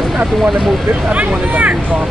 This is not the one that moved. This is not the one that got moved off.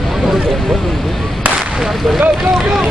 Go, go, go!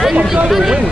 Someone's still winning.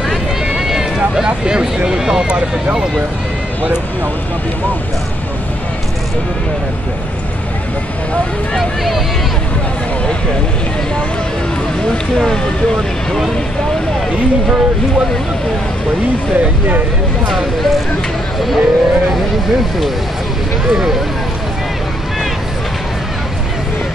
Not, not scary. Still, we qualified it for Delaware, but it, you know it's gonna be a long shot. So, little man that's it. Oh, okay. You were cheering for Jordan. Jordan. He heard. He wasn't looking, but he said, "Yeah, it's time." Yeah, he was into it. Yeah.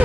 If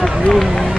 oh, you oh,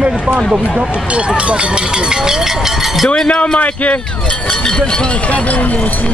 made it fun, but we dumped the floor for the fucking. Do it now, Mikey. You just trying to sub in, you'll see.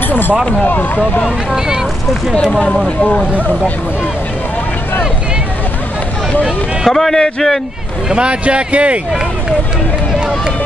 He's on the bottom half of the sub in. They can't come on and run a full and then come back and. Come on, Adrian. Come on, Jackie.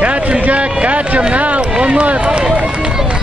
Catch him, Jack. Catch him now. One left.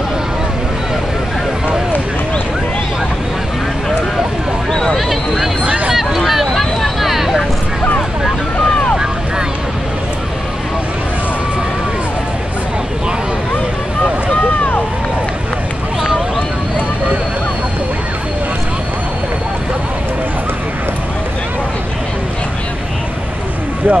Yo.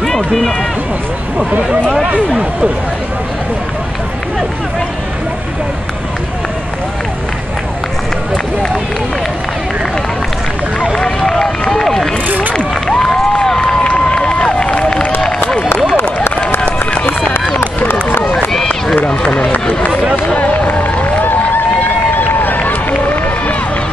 We gonna do nothing. We gonna, put it on live TV. Wait,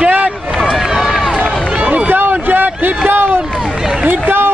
Jack! Keep going, Jack! Keep going! Keep going!